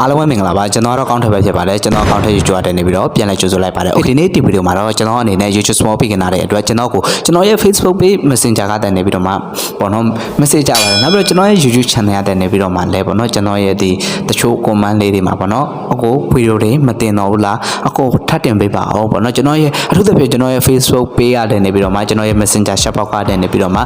အားလုံးပဲမင်္ဂလာပါကျွန်တော်ကတော့ကောင်းထက်ပဲဖြစ်ပါတယ်ကျွန်တော်ကောင်းထက် YouTube တက်နေပြီးတော့ပြန်လဲကြိုဆိုလိုက်ပါတယ် Okay ဒီနေ့ဒီဗီဒီယိုမှာတော့ကျွန်တော်အနေနဲ့ YouTube small beginner တွေအတွက်ကျွန်တော်ကိုကျွန်တော်ရဲ့ Facebook page Messenger ကတက်နေပြီးတော့မှပေါ့နော် message ကြပါတယ်နောက်ပြီးတော့ကျွန်တော်ရဲ့ YouTube channel ကတက်နေပြီးတော့မှလဲပေါ့နော်ကျွန်တော်ရဲ့ဒီတချို့ comment လေးတွေမှာပေါ့နော်အကိုဗီဒီယိုတွေမတင်တော့ဘူးလားအကိုထပ်တင်ပေးပါအောင်ပေါ့နော်ကျွန်တော်ရဲ့အထူးသဖြင့်ကျွန်တော်ရဲ့ Facebook page ကတက်နေပြီးတော့မှကျွန်တော်ရဲ့ Messenger chat box ကတက်နေပြီးတော့မှ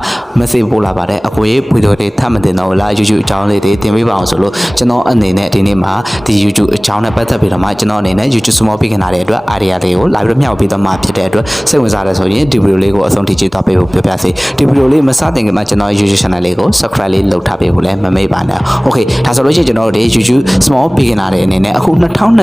message ပို့လာပါတယ်အကိုရဲ့ဗီဒီယိုတွေထပ်မတင်တော့ဘူးလား YouTube အကြောင်းလေးတွေတင်ပေးပါအောင်ဆိုလို့ကျွန်တော်အနေနဲ့ဒီနေ့မှာဒီ YouTube အကြောင်းနဲ့ပတ်သက်ပြီးတော့မှကျွန်တော်အနေနဲ့ YouTube small beginner တွေအတွက် idea လေးကိုလာပြီးတော့မျှဝေပေးသွားမှာဖြစ်တဲ့အတွက်စိတ်ဝင်စားတယ်ဆိုရင်ဒီဗီဒီယိုလေးကိုအဆုံးထိကြည့်သွားပေးဖို့ပြောပြစီဒီဗီဒီယိုလေးမစတင်ခင်မှာကျွန်တော် YouTube channel လေးကို subscribe လေးလုပ်ထားပေးဖို့လည်းမမေ့ပါနဲ့ Okay ဒါဆိုလို့ရှိရင်ကျွန်တော်တို့ဒီ YouTube small beginner တွေအနေနဲ့အခု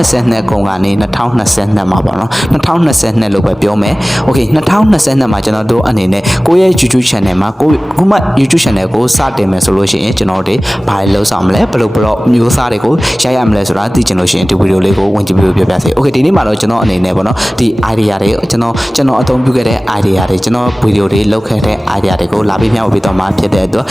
2022ကုန်ကနေ2022မှာပေါ့နော်2022လို့ပဲပြောမယ် Okay 2022မှာကျွန်တော်တို့အနေနဲ့ကိုယ့်ရဲ့ YouTube channel မှာကိုယ့်ခုမှ YouTube channel ကိုစတင်မယ်ဆိုလို့ရှိရင်ကျွန်တော်တို့ဘာတွေလုပ်ဆောင်မလဲဘယ်လိုဘယ်လိုမျိုးစားတွေကိုရိုက်ရမလဲဆိုတာသိချင်လို့ရှိရင်ဒီဗီဒီယိုလေးကိုဝင်ကြည့်ပြီးပြောပြစေ Okay ဒီနေ့မှာတော့ကျွန်တော်အနေနဲ့ပေါ့နော်ဒီ idea တွေကျွန်တော်ကျွန်တော်အသုံးပြုခဲ့တဲ့ idea တွေကျွန်တော်ဗီဒီယိုတွေလုပ်ခဲ့တဲ့ idea တွေကိုလာပြီးမျှဝေပေးတော့မှာဖြစ်တဲ့အတွက်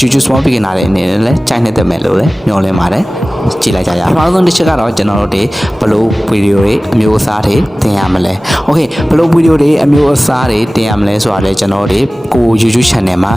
YouTube small beginner တွေအနေနဲ့လည်းကြိုက်နေတဲ့မယ်လို့လည်းမျှော်လင့်ပါတယ်ကြည့်လိုက်ကြရအောင်ပထမဆုံးတစ်ချက်ကတော့ကျွန်တော်တို့ဒီဘလို့ဗီဒီယိုတွေအမျိုးအစားတွေတင်ရမလဲ Okay ဘလို့ဗီဒီယိုတွေအမျိုးအစားတွေတင်ရမလဲဆိုတာလည်းကျွန်တော်တို့ကို YouTube channel မှာ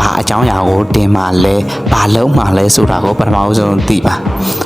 ဘာအကြောင်းအရာကိုတင်မှာလဲဘာလုံးမှာလဲဆိုတာကိုပထမဆုံးသိပါ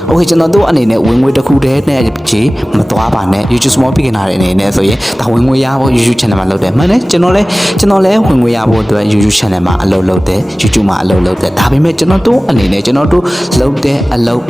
Okay ကျွန်တော်တို့အနေနဲ့ဝင်ငွေတစ်ခုတည်းနဲ့ကြီးမသွားပါနဲ့ YouTube small beginner တွေအနေနဲ့ဆိုရင်ဒါဝင်ငွေရဖို့ YouTube channel မှာလုပ်တယ်မှန်တယ်ကျွန်တော်လည်းကျွန်တော်လည်းဝင်ငွေရဖို့အတွက် YouTube channel မှာအလုပ်လုပ်တယ် YouTube မှာအလုပ်လုပ်တယ်ဒါပေမဲ့ကျွန်တော်တို့အနေနဲ့ကျွန်တော်တို့လုပ်တဲ့အလုပ်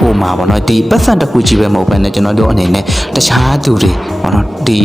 ဟိုမှာပေါ့နော်ဒီပတ်စံတစ်ခုကြီးပဲမဟုတ်ဘဲနဲ့ကျွန်တော်တို့အနေနဲ့တခြားသူတွေ ပေါ့နော်ဒီ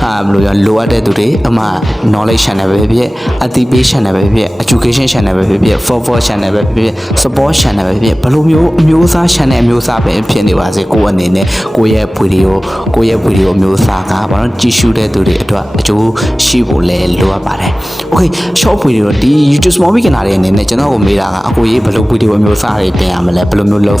ဟာဘယ်လိုရလိုအပ်တဲ့သူတွေအမှ knowledge channel ပဲဖြစ်ဖြစ်အသိပေး channel ပဲဖြစ်ဖြစ် education channel ပဲဖြစ်ဖြစ် for for channel ပဲဖြစ်ဖြစ် support channel ပဲဖြစ်ဖြစ်ဘယ်လိုမျိုးအမျိုးအစား channel အမျိုးအစားပဲဖြစ်နေပါစေကိုယ်အနေနဲ့ကိုယ့်ရဲ့ဗီဒီယိုကိုယ့်ရဲ့ဗီဒီယိုအမျိုးအစားကဘာလို့ကြည့်ရှုတဲ့သူတွေအတွက်အကျိုးရှိဖို့လဲလိုအပ်ပါတယ် okay short video ဒီ YouTube small beginner တွေအနေနဲ့ကျွန်တော်ကိုမေးတာကအကိုကြီးဘယ်လိုဗီဒီယိုအမျိုးအစားတွေတင်ရမလဲဘယ်လိုမျိုးလုပ်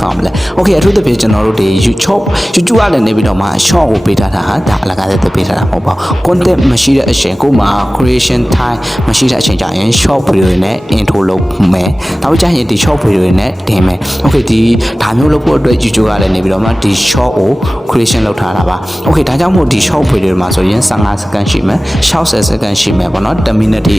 ဆောင်မလဲ okay အထူးသဖြင့်ကျွန်တော်တို့ဒီ YouTube YouTube ကနေနေပြီးတော့မှ short ကိုပေးထားတာဟာဒါအလကားသက်သက်ပေးထားတာမဟုတ်ပါဘူး content မရှိတဲ့အချိန်ကိုမှ creation time မရှိတဲ့အချိန်ကျရင် short video တွေနဲ့ intro လုပ်မယ်နောက်ကျရင်ဒီ short video တွေနဲ့တင်မယ် okay ဒီဒါမျိုးလုပ်ဖို့အတွက် YouTube ကလည်းနေပြီးတော့မှဒီ short ကို creation လုပ်ထားတာပါ okay ဒါကြောင့်မို့ဒီ short video တွေမှာဆိုရင်15စက္ကန့်ရှိမယ်60စက္ကန့်ရှိမယ်ပေါ့နော်10 minute ထိ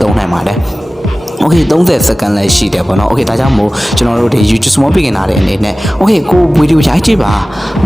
သုံးနိုင်ပါတယ် okay 30 second လည်းရှိတယ်ပေါ့နော် okay ဒါကြောင့်မို့ကျွန်တော်တို့ဒီ YouTube small beginner တွေအနေနဲ့ okay ကိုဗီဒီယိုရိုက်ကြည့်ပါ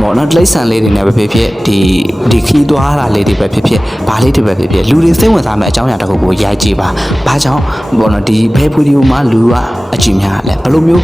ပေါ့နော်တိရစ္ဆာန်လေးတွေနဲ့ပဲဖြစ်ဖြစ်ဒီဒီခီးသွားတာလေးတွေပဲဖြစ်ဖြစ်ဘာလေးတွေပဲဖြစ်ဖြစ်လူတွေစိတ်ဝင်စားမယ့်အကြောင်းအရာတစ်ခုကိုရိုက်ကြည့်ပါဘာကြောင့်ပေါ့နော်ဒီဘယ်ဗီဒီယိုမှာလူကအကြည့်များလဲဘယ်လိုမျိုး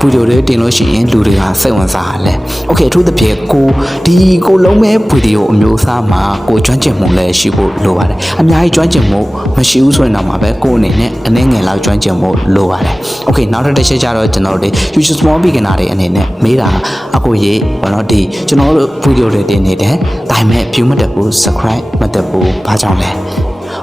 ဗီဒီယိုတွေတင်လို့ရှိရင်လူတွေကစိတ်ဝင်စားရလဲโอเคအထူးသဖြင့်ကိုဒီကိုလုံးမဲ့ဗီဒီယိုအမျိုးအစားမှာကိုကျွမ်းကျင်မှုလည်းရှိဖို့လိုပါတယ်အများကြီးကျွမ်းကျင်မှုမရှိဘူးဆိုရင်တော့မှာပဲကိုအနေနဲ့အနည်းငယ်လောက်ကျွမ်းကျင်မှုလိုပါတယ်โอเคနောက်တစ်ချက်ကျတော့ကျွန်တော်တို့ဒီ YouTube small beginner တွေအနေနဲ့မေးတာအကိုရေးဘောနော်ဒီကျွန်တော်တို့ဗီဒီယိုတွေတင်နေတယ်ဒါပေမဲ့ view မတက်ဘူး subscribe မတက်ဘူးဘာကြောင့်လဲ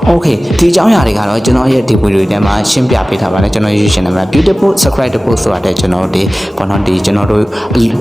โอเคဒီအကြောင်းအရာတွေကတော့ကျွန်တော်ရဲ့ဒီဗီဒီယိုထဲမှာရှင်းပြပေးထားပါတယ်ကျွန်တော် YouTube channel မှာ beautiful subscribe တဖို့ဆိုတာတဲ့ကျွန်တော်တို့ဒီဘောနော်ဒီကျွန်တော်တို့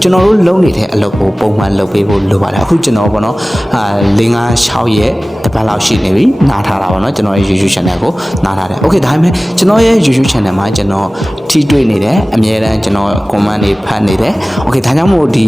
ကျွန်တော်တို့လုပ်နေတဲ့အလုပ်ကိုပုံမှန်လုပ်ပေးဖို့လိုပါတယ်အခုကျွန်တော်ဘောနော်အာ၄၅6ရက်တပတ်လောက်ရှိနေပြီနားထားတာပေါ့နော်ကျွန်တော်ရဲ့ YouTube channel ကိုနားထားတယ်โอเคဒါပေမဲ့ကျွန်တော်ရဲ့ YouTube channel မှာကျွန်တော်ထိတွေ့နေတယ်အမြဲတမ်းကျွန်တော် comment တွေဖတ်နေတယ်โอเคဒါကြောင့်မို့ဒီ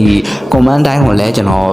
comment တိုင်းကိုလည်းကျွန်တော်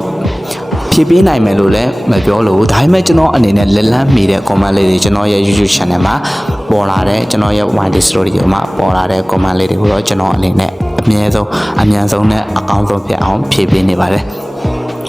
ဖြည့်ပေးနိုင်မယ်လို့လည်းမပြောလို့ဒါပေမဲ့ကျွန်တော်အနေနဲ့လက်လန်းမိတဲ့ comment လေးတွေကျွန်တော်ရဲ့ YouTube channel မှာပေါ်လာတဲ့ကျွန်တော်ရဲ့ YD story တွေမှာပေါ်လာတဲ့ comment လေးတွေကိုတော့ကျွန်တော်အနေနဲ့အမြဲဆုံးအမြန်ဆုံးနဲ့အကောင်းဆုံးဖြစ်အောင်ဖြည့်ပေးနေပါတယ်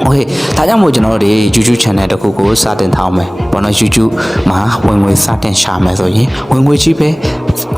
โอเคဒါကြောင့်မို့ကျွန်တော်တို့ဒီ YouTube channel တစ်ခုကိုစတင်ထောင်းမယ် ဘောနော် YouTube မှာဝင်ငွေစတင်ရှာမယ်ဆိုရင်ဝင်ငွေကြီးပဲ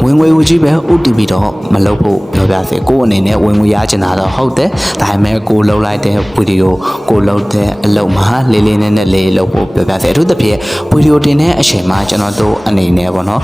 ဝင်ငွေကြီးပဲ OTP တော့မလုပ်ဖို့ပြောပြစေကိုယ်အနေနဲ့ဝင်ငွေရချင်တာတော့ဟုတ်တယ်ဒါပေမဲ့ကိုလှုပ်လိုက်တဲ့ဗီဒီယိုကိုလှုပ်တဲ့အလုပ်မှာလေးလေးနက်နက်လေးလုပ်ဖို့ပြောပြစေအထူးသဖြင့်ဗီဒီယိုတင်တဲ့အချိန်မှာကျွန်တော်တို့အနေနဲ့ပေါ့နော်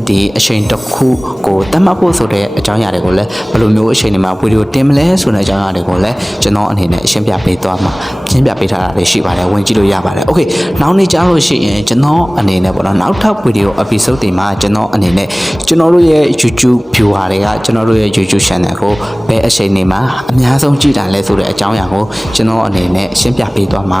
ဒီအချိန်တစ်ခုကိုတတ်မှတ်ဖို့ဆိုတဲ့အကြောင်းအရာတွေကိုလည်းဘယ်လိုမျိုးအချိန်တွေမှာဗီဒီယိုတင်မလဲဆိုတဲ့အကြောင်းအရာတွေကိုလည်းကျွန်တော်အနေနဲ့ရှင်းပြပေးသွားမှာရှင်းပြပေးထားတာတွေရှိပါတယ်ဝင်ကြည့်လို့ရပါတယ်โอเคနောက်နေ့ကြားလို့ ရှိရင်ကျွန်တော်အနေနဲ့ပေါ့နော်နောက်ထပ်ဗီဒီယို episode တွေမှာကျွန်တော်အနေနဲ့ကျွန်တော်တို့ရဲ့ YouTube viewer တွေကကျွန်တော်တို့ရဲ့ YouTube channel ကိုဘယ်အချိန်တွေမှာအများဆုံးကြည့်တာလဲဆိုတဲ့အကြောင်းအရာကိုကျွန်တော်အနေနဲ့ရှင်းပြပေးသွားမှာ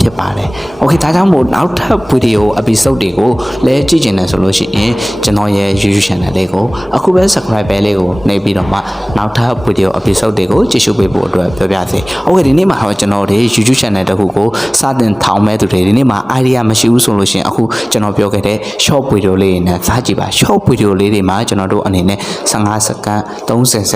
ဖြစ်ပါတယ်။ Okay ဒါကြောင့်မို့နောက်ထပ်ဗီဒီယို episode တွေကိုလည်းကြည့်ချင်တယ်ဆိုလို့ရှိရင်ကျွန်တော်ရဲ့ YouTube channel လေးကိုအခုပဲ subscribe ပဲလေးကိုနှိပ်ပြီးတော့မှနောက်ထပ်ဗီဒီယို episode တွေကိုကြည့်ရှုပေးဖို့အတွက်ပြောပြစေ။ Okay ဒီနေ့မှာတော့ကျွန်တော်တို့ YouTube channel တစ်ခုကိုစတင်ထောင်မဲ့သူတွေဒီနေ့မှာ idea မရှိဘူးဆိုလို့ရှိရင်အခုကျွန်တော်ပြောခဲ့တဲ့ short video လေးတွေနဲ့စားကြည့်ပါ short video လေးတွေမှာကျွန်တော်တို့အနေနဲ့15စက္ကန့်30စ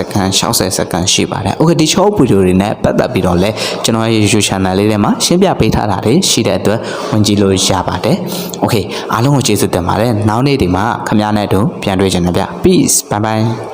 က္ကန့်60စက္ကန့်ရှိပါတယ် Okay ဒီ short video တွေနဲ့ပတ်သက်ပြီးတော့လဲကျွန်တော်ရဲ့ YouTube channel လေးထဲမှာရှင်းပြပေးထားတာတွေရှိတဲ့အတွက်ဝင်ကြည့်လို့ရပါတယ် Okay အားလုံးကိုကျေးဇူးတင်ပါတယ်နောက်နေ့ဒီမှာခင်ဗျားနဲ့တို့ပြန်တွေ့ကြတယ်ဗျ peace bye bye